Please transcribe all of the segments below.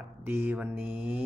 วัดดีวันนี้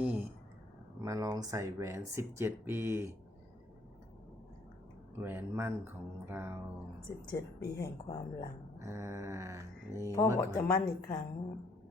มาลองใส่แหวน 17 ปี แหวนมั่นของเราสิบเจ็ดปีแห่งความหลัง อ่า นี่พ่อบอกเมื่จะมั่นอีกครั้ง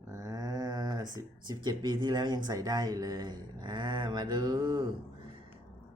อ่าสิบสิบเจ็ดปีที่แล้วยังใส่ได้เลย อ่า มาดู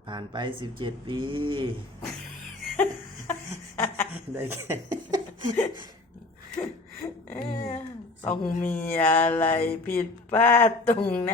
ผ่านไป 17 ปี ได้แค่ ต้องมีอะไรผิดพลาดตรงไหน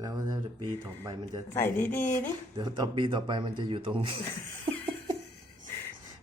แล้วแล้วเดี๋ยวปีต่อไปมันจะใส่ดีๆดิเดี๋ยวต่อปีต่อไปมันจะอยู่ตรง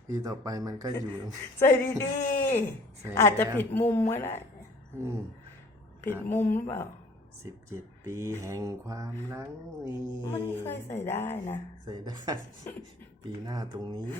ปีต่อไปมันก็อยู่ตรงใส่ดีใส่ๆอาจจะแล้วผิดมุมก็ได้อืมผิดมุมหรือเปล่าสิบเจ็ดปีแห่งความรังนี่มันเคยใส่ได้นะ ใส่ได้ ปีหน้าตรงนี้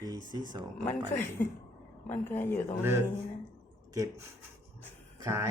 ปีที่สองมันต่อเคไปยมันเคยอยู่ตรงเลินี้กนะ เก็บ ขาย